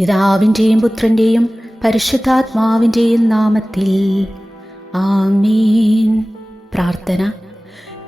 പിതാവിന്റെയും പുത്രന്റെയും പരിശുദ്ധാത്മാവിന്റെയും നാമത്തിൽ. ആമീൻ. പ്രാർത്ഥന.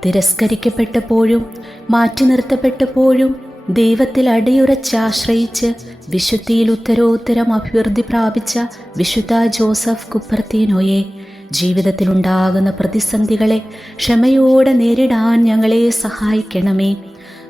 തിരസ്കരിക്കപ്പെട്ടപ്പോഴും മാറ്റി നിർത്തപ്പെട്ടപ്പോഴും ദൈവത്തിൽ അടിയുറച്ചാശ്രയിച്ച് വിശുദ്ധിയിൽ ഉത്തരോത്തരം അഭിവൃദ്ധി പ്രാപിച്ച വിശുദ്ധ ജോസഫ് കുപ്പർത്തീനോയെ ജീവിതത്തിലുണ്ടാകുന്ന പ്രതിസന്ധികളെ ക്ഷമയോടെ നേരിടാൻ ഞങ്ങളെ സഹായിക്കണമേ.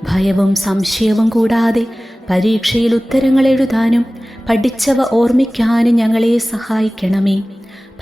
ഭയവും സംശയവും കൂടാതെ പരീക്ഷയിൽ ഉത്തരങ്ങൾ എഴുതാനും പഠിച്ചവ ഓർമ്മിക്കാനും ഞങ്ങളെ സഹായിക്കണമേ.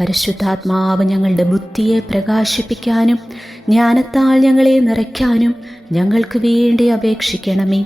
പരിശുദ്ധാത്മാവ് ഞങ്ങളുടെ ബുദ്ധിയെ പ്രകാശിപ്പിക്കാനും ജ്ഞാനത്താൽ ഞങ്ങളെ നിറയ്ക്കാനും ഞങ്ങൾക്ക് വേണ്ടി അപേക്ഷിക്കണമേ.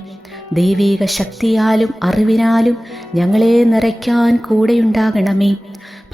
ദൈവീക ശക്തിയാലും അറിവിനാലും ഞങ്ങളെ നിറയ്ക്കാൻ കൂടെയുണ്ടാകണമേ.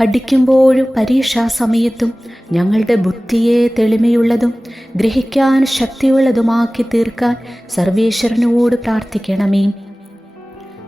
പഠിക്കുമ്പോഴും പരീക്ഷാ സമയത്തും ഞങ്ങളുടെ ബുദ്ധിയെ തെളിമയുള്ളതും ഗ്രഹിക്കാൻ ശക്തിയുള്ളതുമാക്കി തീർക്കാൻ സർവേശ്വരനോട് പ്രാർത്ഥിക്കണമേ.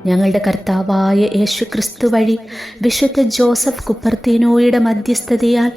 ഞങ്ങളുടെ കർത്താവായ യേശു ക്രിസ്തു വഴി വിശുദ്ധ ജോസഫ് കുപ്പർത്തീനോയുടെ മധ്യസ്ഥതയാൽ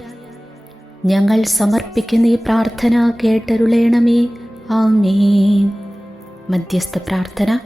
ഞങ്ങൾ സമർപ്പിക്കുന്ന ഈ പ്രാർത്ഥന കേട്ടരുളേണമേ. ആമേൻ. മധ്യസ്ഥ പ്രാർത്ഥന.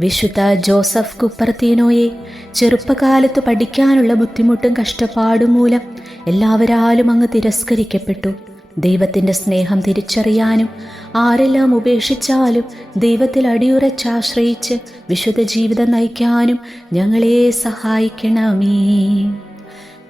വിശുദ്ധ ജോസഫ് കുപ്പർത്തീനോയെ ചെറുപ്പകാലത്ത് പഠിക്കാനുള്ള ബുദ്ധിമുട്ടും കഷ്ടപ്പാടും മൂലം എല്ലാവരാലും അങ്ങ് തിരസ്കരിക്കപ്പെട്ടു. ദൈവത്തിന്റെ സ്നേഹം തിരിച്ചറിയാനും ആരെല്ലാം ഉപേക്ഷിച്ചാലും ദൈവത്തിൽ അടിയുറച്ചാശ്രയിച്ച് വിശുദ്ധ ജീവിതം നയിക്കാനും ഞങ്ങളെ സഹായിക്കണമേ.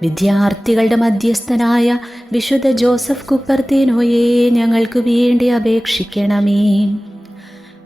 വിദ്യാർത്ഥികളുടെ മധ്യസ്ഥനായ വിശുദ്ധ ജോസഫ് കുപ്പർത്തീനോയെ ഞങ്ങൾക്ക് വേണ്ടി അപേക്ഷിക്കണമേ.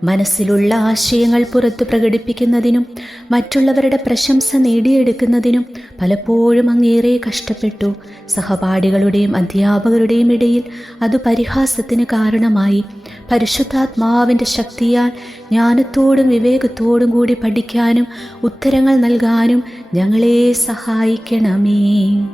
മനസ്സിലുള്ള ആശയങ്ങൾ പുറത്തു പ്രകടിപ്പിക്കുന്നതിനും മറ്റുള്ളവരുടെ പ്രശംസ നേടിയെടുക്കുന്നതിനും പലപ്പോഴും അങ്ങേറെ കഷ്ടപ്പെട്ടു. സഹപാഠികളുടെയും അധ്യാപകരുടെയും ഇടയിൽ അത് പരിഹാസത്തിന് കാരണമായി. പരിശുദ്ധാത്മാവിന്റെ ശക്തിയാൽ ജ്ഞാനത്തോടും വിവേകത്തോടും കൂടി പഠിക്കാനും ഉത്തരങ്ങൾ നൽകാനും ഞങ്ങളെ സഹായിക്കണമേ.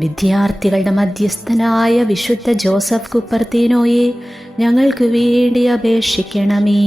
വിദ്യാർത്ഥികളുടെ മധ്യസ്ഥനായ വിശുദ്ധ ജോസഫ് കുപ്പർത്തീനോയെ ഞങ്ങൾക്ക് വേണ്ടി അപേക്ഷിക്കണമേ.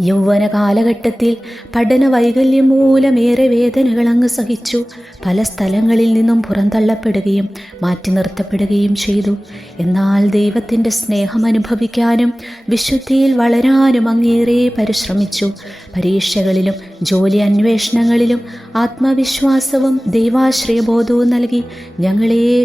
യൗവന കാലഘട്ടത്തിൽ പഠന വൈകല്യം മൂലമേറെ വേദനകൾ അങ്ങ് സഹിച്ചു. പല സ്ഥലങ്ങളിൽ നിന്നും പുറന്തള്ളപ്പെടുകയും മാറ്റി നിർത്തപ്പെടുകയും ചെയ്തു. എന്നാൽ ദൈവത്തിന്റെ സ്നേഹം അനുഭവിക്കാനും വിശുദ്ധിയിൽ വളരാനും അങ്ങേറെ പരിശ്രമിച്ചു. പരീക്ഷകളിലും ജോലി അന്വേഷണങ്ങളിലും ആത്മവിശ്വാസവും ദൈവാശ്രയബോധവും നൽകി ഞങ്ങളെ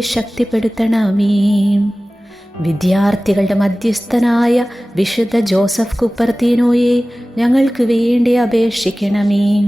ശക്തിപ്പെടുത്തണമേ. വിദ്യാർത്ഥികളുടെ മധ്യസ്ഥനായ വിശുദ്ധ ജോസഫ് കുപ്പർത്തീനോയെ ഞങ്ങൾക്ക് വേണ്ടി അപേക്ഷിക്കണമേ.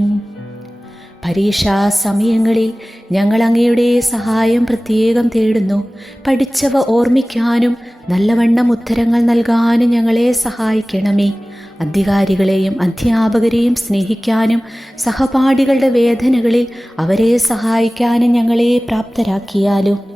പരീക്ഷാ സമയങ്ങളിൽ ഞങ്ങൾ അങ്ങയുടെ സഹായം പ്രത്യേകം തേടുന്നു. പഠിച്ചവ ഓർമ്മിക്കാനും നല്ലവണ്ണം ഉത്തരങ്ങൾ നൽകാനും ഞങ്ങളെ സഹായിക്കണമേ. അധികാരികളെയും അധ്യാപകരെയും സ്നേഹിക്കാനും സഹപാഠികളുടെ വേദനകളിൽ അവരെ സഹായിക്കാനും ഞങ്ങളെ പ്രാപ്തരാക്കിയാലും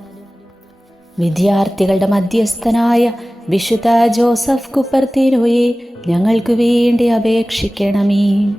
വിദ്യാർത്ഥികളുടെ മധ്യസ്ഥനായ വിശുദ്ധ ജോസഫ് കുപ്പർത്തീനോയെ ഞങ്ങൾക്ക് വേണ്ടി അപേക്ഷിക്കണമേ.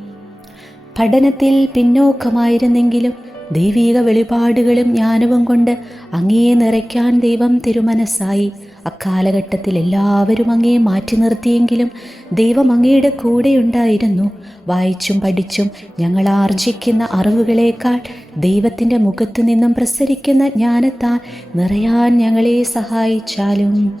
പഠനത്തിൽ പിന്നോക്കമായിരുന്നെങ്കിലും ദൈവീക വെളിപാടുകളും ജ്ഞാനവും കൊണ്ട് അങ്ങേ നിറയ്ക്കാൻ ദൈവം തിരുമനസ്സായി. അക്കാലഘട്ടത്തിൽ എല്ലാവരും അങ്ങേ മാറ്റി നിർത്തിയെങ്കിലും ദൈവം അങ്ങയുടെ കൂടെയുണ്ടായിരുന്നു വായിച്ചും പഠിച്ചും ഞങ്ങൾ ആർജിക്കുന്ന അറിവുകളേക്കാൾ ദൈവത്തിന്റെ മുഖത്തു നിന്നും പ്രസരിക്കുന്ന ജ്ഞാനത്താൽ നിറയാൻ ഞങ്ങളെ സഹായിച്ചാലും.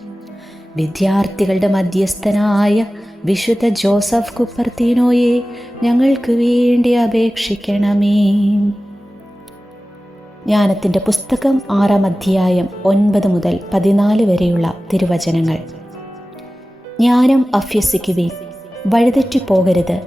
വിദ്യാർത്ഥികളുടെ മധ്യസ്ഥനായ വിശുദ്ധ ജോസഫ് കുപ്പർത്തീനോയെ ഞങ്ങൾക്ക് വേണ്ടി അപേക്ഷിക്കണമേ. ജ്ഞാനത്തിന്റെ പുസ്തകം ആറാം അധ്യായം ഒൻപത് മുതൽ പതിനാല് വരെയുള്ള തിരുവചനങ്ങൾ. ജ്ഞാനം അഭ്യസിക്കുവിൻ വഴിതെറ്റിപ്പോകരുത്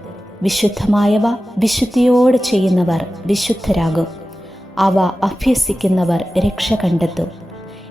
വിശുദ്ധമായവ വിശുദ്ധിയോട് ചെയ്യുന്നവർ വിശുദ്ധരാകും. അവ അഭ്യസിക്കുന്നവർ രക്ഷ കണ്ടെത്തും.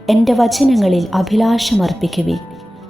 എന്റെ വചനങ്ങളിൽ അഭിലാഷമർപ്പിക്കുവിൻ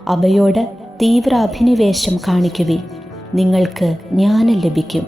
അവയോട് തീവ്ര അഭിനിവേശം കാണിക്കുവിൻ. നിങ്ങൾക്ക് ജ്ഞാനം ലഭിക്കും.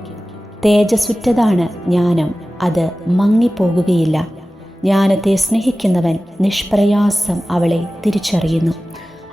തേജസ്സുറ്റതാണ് ജ്ഞാനം അത് മങ്ങിപ്പോകുകയില്ല. ജ്ഞാനത്തെ സ്നേഹിക്കുന്നവൻ നിഷ്പ്രയാസം അവളെ തിരിച്ചറിയുന്നു.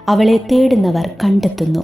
അവളെ തേടുന്നവർ കണ്ടെത്തുന്നു.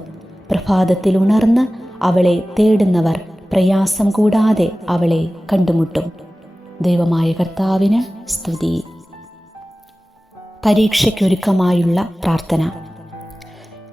പ്രഭാതത്തിൽ ഉണർന്ന് അവളെ തേടുന്നവർ പ്രയാസം കൂടാതെ അവളെ കണ്ടുമുട്ടും. ദൈവമായ കർത്താവിന് സ്തുതി. പരീക്ഷയ്ക്കൊരുക്കമായുള്ള പ്രാർത്ഥന.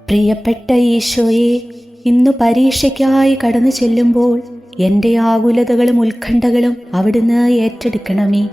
പ്രിയപ്പെട്ട ഈശോയെ ഇന്നു പരീക്ഷയ്ക്കായി കടന്നു ചെല്ലുമ്പോൾ എന്റെ ആകുലതകളും ഉത്കണ്ഠകളും അവിടുന്ന് ഏറ്റെടുക്കണമേ.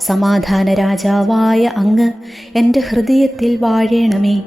സമാധാന രാജാവായ അങ്ങ് എന്റെ ഹൃദയത്തിൽ വാഴേണമേ.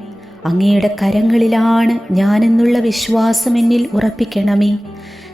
അങ്ങയുടെ കരങ്ങളിലാണ് ഞാനെന്നുള്ള വിശ്വാസം എന്നിൽ ഉറപ്പിക്കണമേ.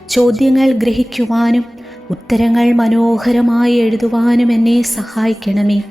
ചോദ്യങ്ങൾ ഗ്രഹിക്കുവാനും ഉത്തരങ്ങൾ മനോഹരമായി എഴുതുവാനും എന്നെ സഹായിക്കണമേ.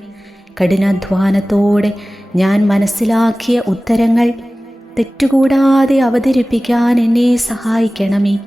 കഠിനാധ്വാനത്തോടെ ഞാൻ മനസ്സിലാക്കിയ ഉത്തരങ്ങൾ തെറ്റുകൂടാതെ അവതരിപ്പിക്കാൻ എന്നെ സഹായിക്കണമേ.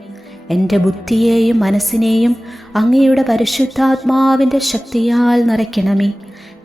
എന്റെ ബുദ്ധിയെയും മനസ്സിനെയും അങ്ങയുടെ പരിശുദ്ധാത്മാവിന്റെ ശക്തിയാൽ നിറയ്ക്കണമേ.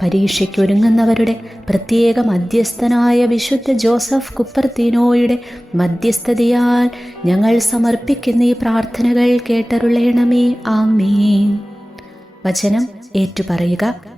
പരീക്ഷയ്ക്കൊരുങ്ങുന്നവരുടെ പ്രത്യേക മധ്യസ്ഥനായ വിശുദ്ധ ജോസഫ് കുപ്പർത്തീനോയുടെ മധ്യസ്ഥതയാൽ ഞങ്ങൾ സമർപ്പിക്കുന്ന ഈ പ്രാർത്ഥനകൾ കേട്ടരുളയണമേ ആമേൻ. വചനം ഏറ്റുപറയുക.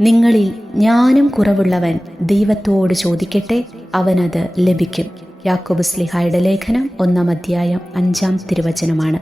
നിങ്ങളിൽ ജ്ഞാനം കുറവുള്ളവൻ ദൈവത്തോട് ചോദിക്കട്ടെ അവനത് ലഭിക്കും. യാക്കോബ് സ്ലിഹായുടെ ലേഖനം ഒന്നാം അധ്യായം അഞ്ചാം തിരുവചനമാണ്.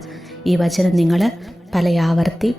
ഈ വചനം നിങ്ങൾ പലയാവർത്തി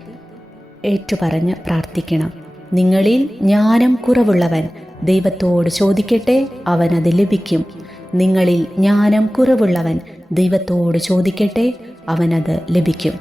ഏറ്റുപറഞ്ഞ് പ്രാർത്ഥിക്കണം. നിങ്ങളിൽ ജ്ഞാനം കുറവുള്ളവൻ ദൈവത്തോട് ചോദിക്കട്ടെ അവനത് ലഭിക്കും. നിങ്ങളിൽ ജ്ഞാനം കുറവുള്ളവൻ ദൈവത്തോട് ചോദിക്കട്ടെ അവനത് ലഭിക്കും.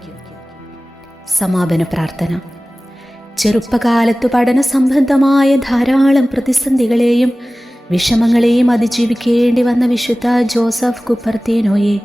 സമാപന പ്രാർത്ഥന. ചെറുപ്പകാലത്തു പഠന സംബന്ധമായ ധാരാളം പ്രതിസന്ധികളെയും വിഷമങ്ങളെയും അതിജീവിക്കേണ്ടി വന്ന വിശുദ്ധ ജോസഫ് കുപ്പർത്തേനോയെ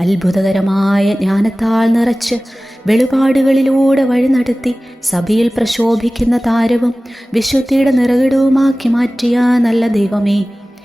അത്ഭുതകരമായ ജ്ഞാനത്താൽ നിറച്ച് വെളിപാടുകളിലൂടെ വഴി നടത്തി സഭയിൽ പ്രശോഭിക്കുന്ന താരവും വിശുദ്ധിയുടെ നിറകിടവുമാക്കി മാറ്റിയ നല്ല ദൈവമേ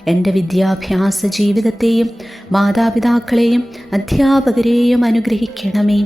എന്റെ വിദ്യാഭ്യാസ ജീവിതത്തെയും മാതാപിതാക്കളെയും അധ്യാപകരെയും അനുഗ്രഹിക്കണമേ.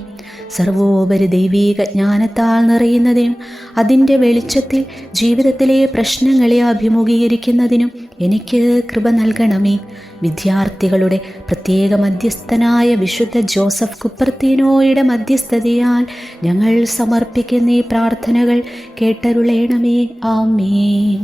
സർവോപരി ദൈവീക ജ്ഞാനത്താൽ നിറയുന്നതിനും അതിന്റെ വെളിച്ചത്തിൽ ജീവിതത്തിലെ പ്രശ്നങ്ങളെ അഭിമുഖീകരിക്കുന്നതിനും എനിക്ക് കൃപ നൽകണമേ. വിദ്യാർത്ഥികളുടെ പ്രത്യേക മധ്യസ്ഥനായ വിശുദ്ധ ജോസഫ് കുപ്പർത്തീനോയുടെ മധ്യസ്ഥതയാൽ ഞങ്ങൾ സമർപ്പിക്കുന്ന ഈ പ്രാർത്ഥനകൾ കേട്ടരുളേണമേ. ആമേ